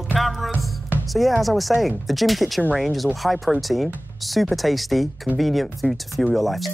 Roll cameras. So yeah, as I was saying, the Gym Kitchen range is all high protein, super tasty, convenient food to fuel your life.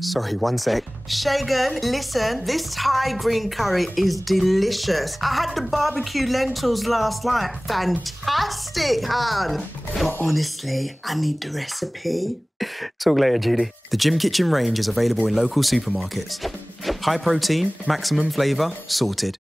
Sorry, one sec. Shagan, listen, this Thai green curry is delicious. I had the barbecue lentils last night. Fantastic, hun. But honestly, I need the recipe. Talk later, Judy. The Gym Kitchen range is available in local supermarkets. High protein, maximum flavour, sorted.